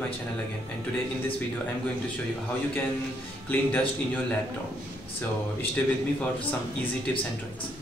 my channel again and today in this video I'm going to show you how you can clean dust in your laptop. So stay with me for some easy tips and tricks.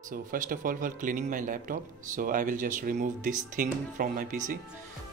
So first of all for cleaning my laptop so I will just remove this thing from my PC.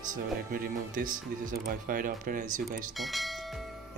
So let me remove this. This is a Wi-Fi adapter as you guys know.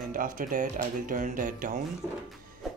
And after that I will turn that down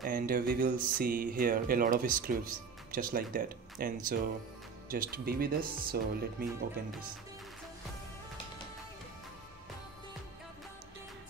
and uh, we will see here a lot of screws just like that and so just be with us so let me open this.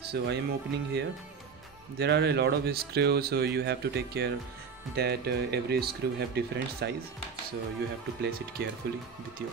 So I am opening here. There are a lot of screws so you have to take care that uh, every screw have different size. So you have to place it carefully with you.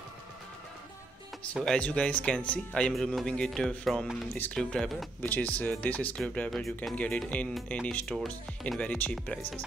So as you guys can see I am removing it uh, from screwdriver which is uh, this screwdriver you can get it in any stores in very cheap prices.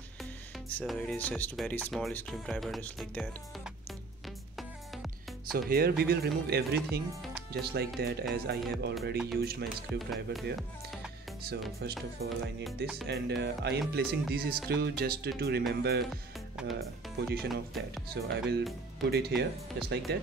So it is just very small screwdriver just like that so here we will remove everything just like that as I have already used my screwdriver here. So first of all I need this and uh, I am placing this screw just to, remember uh, position of that. So I will put it here just like that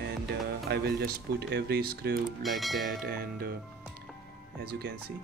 and uh, I will just put every screw like that and uh, as you can see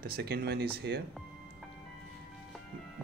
the second one is here.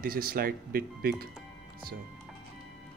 This is slight bit big so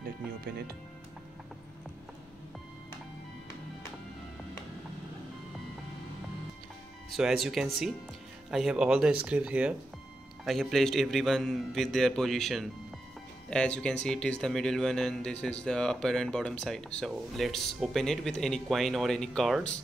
let me open it so as you can see I have all the script here. I have placed everyone with their position. As you can see it is the middle one and this is the upper and bottom side. So let's open it with any coin or any cards.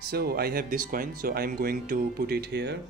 So I have this coin. So I'm going to put it here.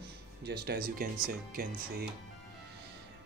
Just as you can say can see.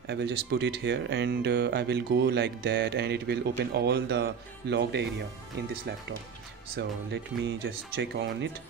I will just put it here and uh, I will go like that and it will open all the logged area in this laptop. So let me just check on it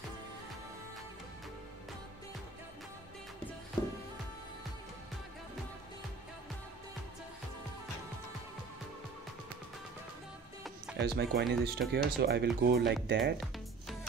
as my coin is stuck here so I will go like that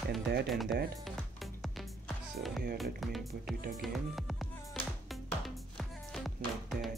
and that and that. So here let me put it again. Like that.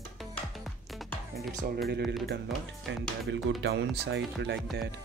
And it's already a little bit unlocked and I will go downside like that.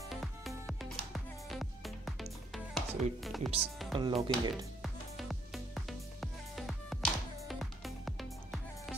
So it, it's unlocking it.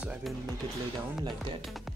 So I will make it lay down like that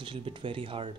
it's a little bit very hard.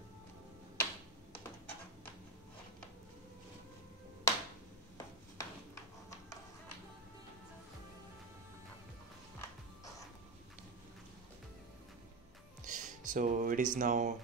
So it is now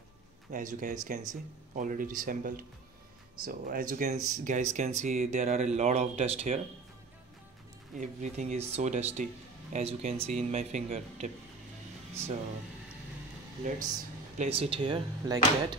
as you guys can see already disassembled so as you can guys can see there are a lot of dust here. Everything is so dusty as you can see in my fingertip. So let's place it here like that.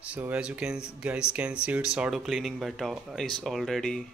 So as you can guys can see it's auto cleaning but uh, it's already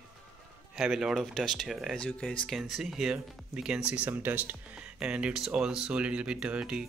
have a lot of dust here. As you guys can see here we can see some dust and it's also a little bit dirty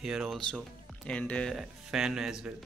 here also and a fan as well.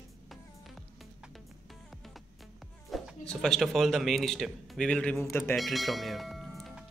So first of all the main step. We will remove the battery from here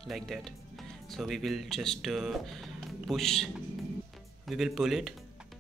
like that. So we will just uh, push we will pull it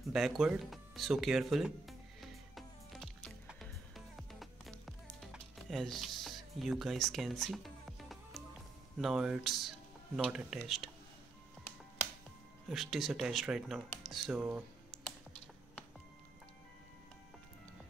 backward so carefully. As you guys can see now it's not attached it's disattached right now so.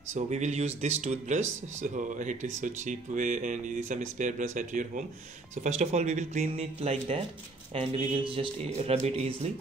So we will use this toothbrush. So it is so cheap way and some spare brush at your home. So first of all we will clean it like that and we will just eh, rub it easily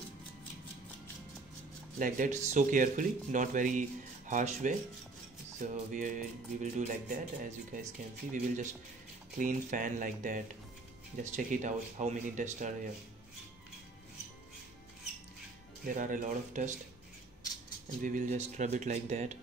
like that so carefully not very harsh way. So we, we will do like that. As you guys can see we will just clean fan like that. Just check it out how many dust are here. There are a lot of dust and we will just rub it like that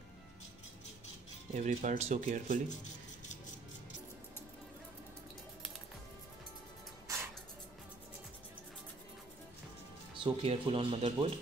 every part so carefully. So careful on motherboard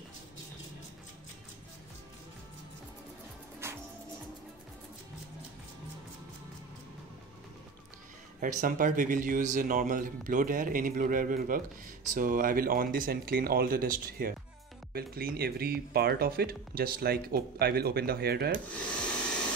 at some part we will use a normal blow dryer. Any blow dryer will work. So i will on this and clean all the dust here. I will clean every part of it. Just like i will open the hair dryer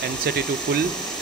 and set it to full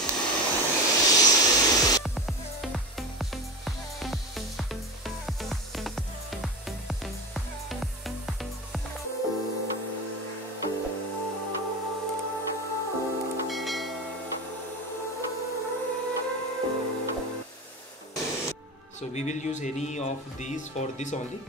so we will use any of these for this only.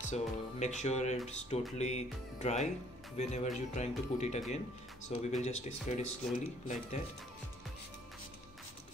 So make sure it's totally dry whenever you're trying to put it again. So we will just spread it slowly like that.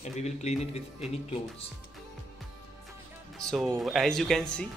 And we will clean it with any clothes. So as you can see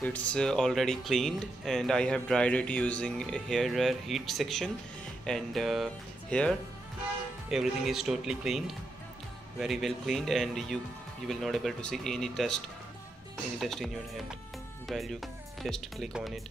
it's uh, already cleaned and I have dried it using a hair dryer heat section. And uh, here everything is totally cleaned very well cleaned and you you will not able to see any dust dust in your hand. While you just click on it.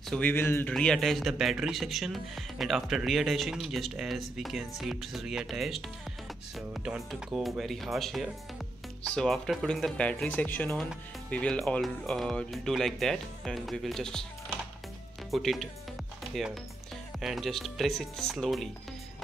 So we will reattach the battery section. And after reattaching just as we can see it's reattached. So don't go very harsh here. So after putting the battery section on we will all uh, do like that. And we will just put it here. And just press it slowly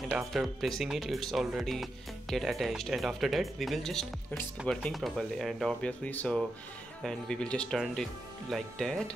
and after pressing it it's already get attached. And after that we will just it's working properly and obviously so and we will just turn it like that.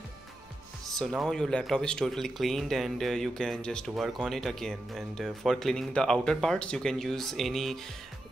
So now your laptop is totally cleaned and uh, you can just work on it again. And uh, for cleaning the outer parts you can use any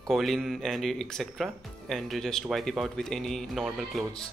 Colin and etc and just wipe it out with any normal clothes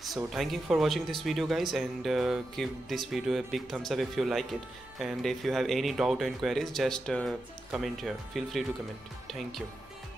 so thank you for watching this video guys and uh, give this video a big thumbs up if you like it. And if you have any doubt and queries just uh, comment here. Feel free to comment. Thank you